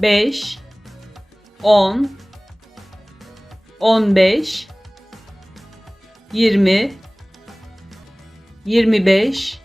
5 10 15 20 25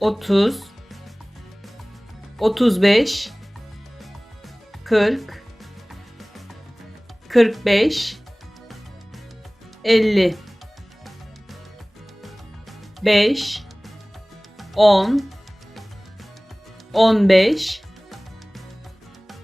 30 35 40 45 50 5 10 15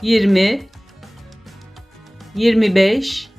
20 25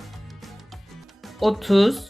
30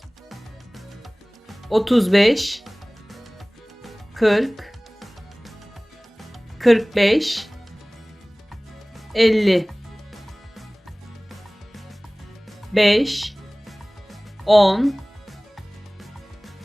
35 40 45 50 5 10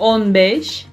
15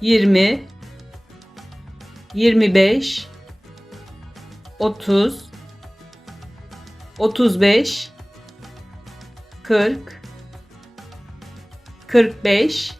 20 25 30 35 40 45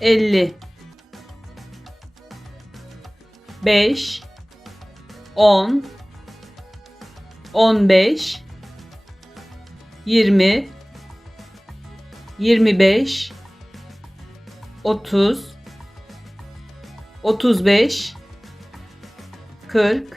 50 5 10 15 20 25 30 35 40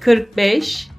45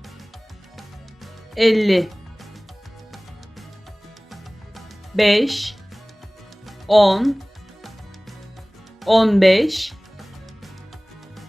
50 5 10 15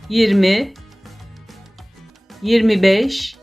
20 25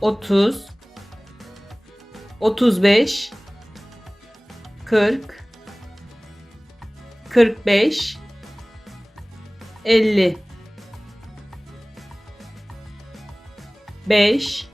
30 35 40 45 elli. Beş.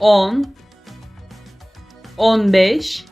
On. On beş.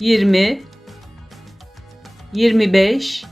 Yirmi. Yirmi beş.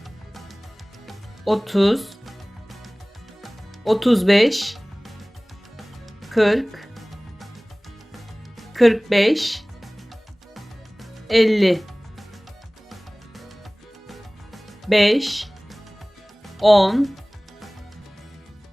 Otuz. Otuz beş. Kırk. Kırk 10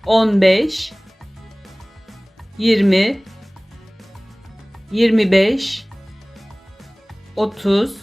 15 20 25 30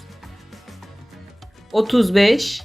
35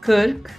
40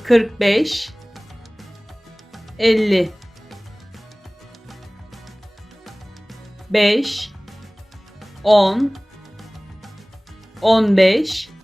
45 50 5 10 15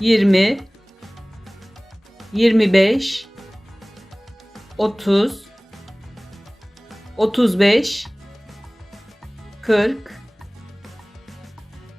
20 25 30 35 40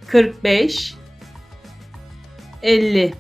45 50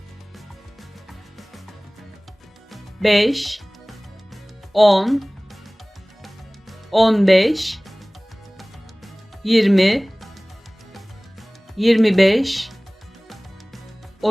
5 10 15 20 25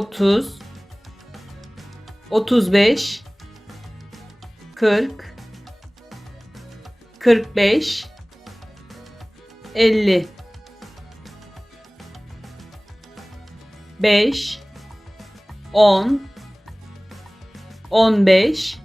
30 35 40 45 50 5 10 15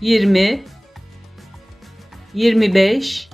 20 25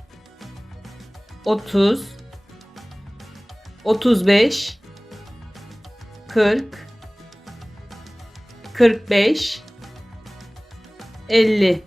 30 35 40 45 50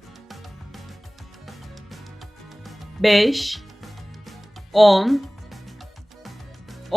5 10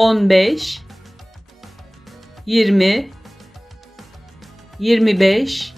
15 20 25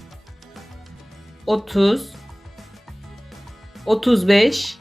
30 35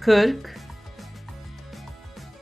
40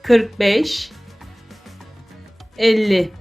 45 50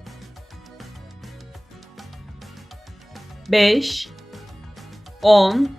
5 10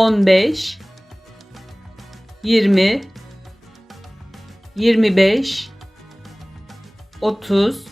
15 20 25 30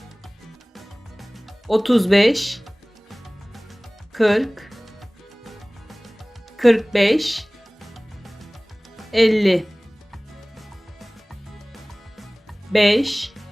35 40 45 50 5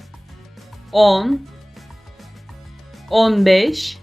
10 15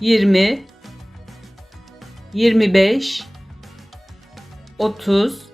20 25 30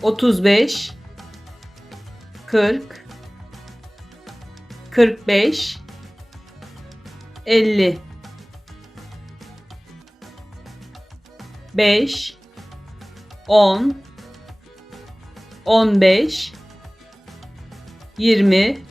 35 40 45 50 5 10 15 20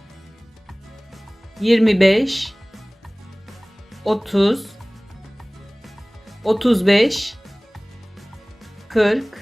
25 30 35 40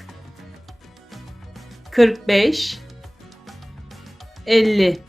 45 50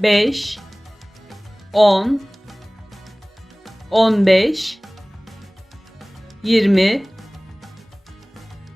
5 10 15 20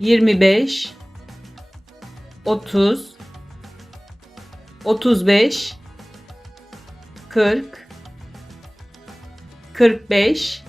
25 30 35 40 45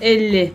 50 5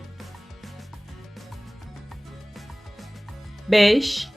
10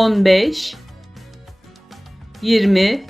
15 20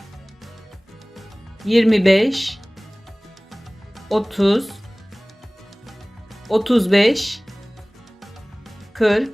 25 30 35 40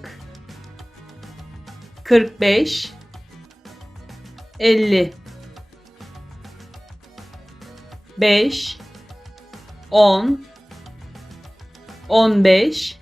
45 50 5 10 15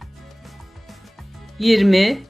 20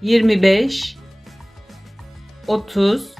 25 30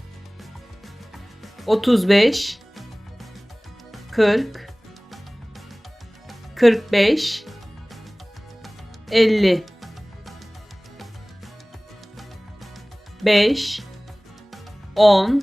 35 40 45 50 5 10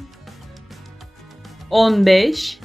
15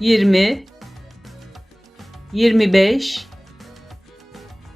20 25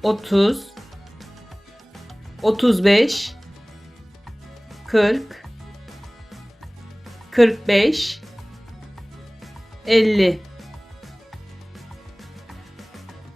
30 35 40 45 50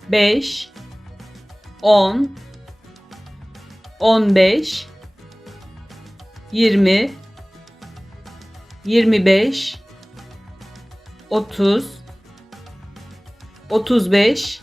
5 10 15 20 25 30 35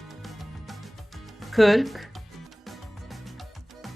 40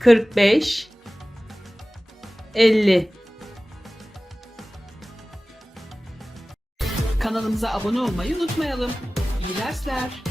45 50 Kanalımıza abone olmayı unutmayalım. İyi dersler.